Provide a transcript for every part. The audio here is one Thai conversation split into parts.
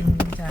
กินจ้า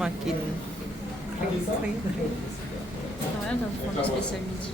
มากินครีมครีมครีม Quand même, ça prend le spécial midi.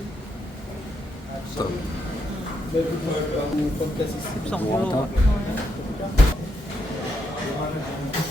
สองโลอะ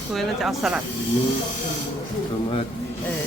คุยเราจะเอาสลัด tomat เออ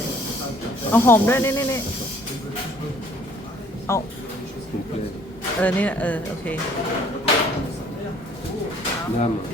เอาหอมด้วยนี่นี่นี่เอา komplit. เออ นี่ เออ โอเค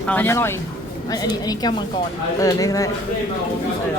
เอาอันนี้นะอร่อย อันอันนี้อันนี้แก้วมังกร เออนี่ก็ได้เออ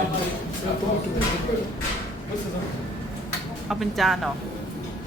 เอาเป็นจานเหรอ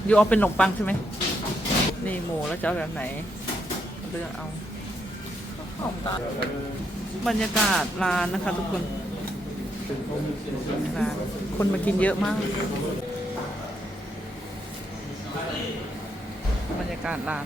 อยู่เอาเป็นขนมปังใช่ไหมนี่หมูแล้วจะเอาแบบไหนเลือกเอาหอมตาบรรยากาศร้านนะคะทุกคนร้านคนมากินเยอะมาก บรรยากาศร้าน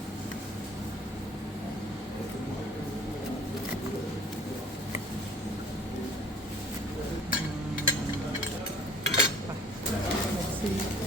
1900 brut.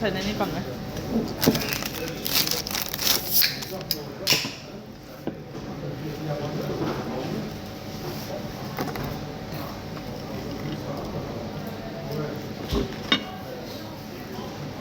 ใส่ในนี้ก่อนไหม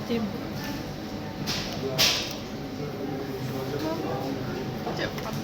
จิ้มเจ็บครับ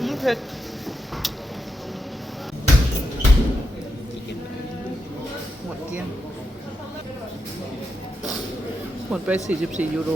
อืม เผ็ดหมดเกลี้ยงหมดไป 44 ยูโร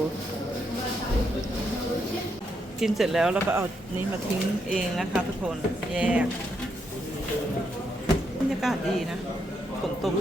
กินเสร็จแล้วเราก็เอานี้มาทิ้งเองนะคะทุกคน แยกบรรยากาศดีนะฝนตก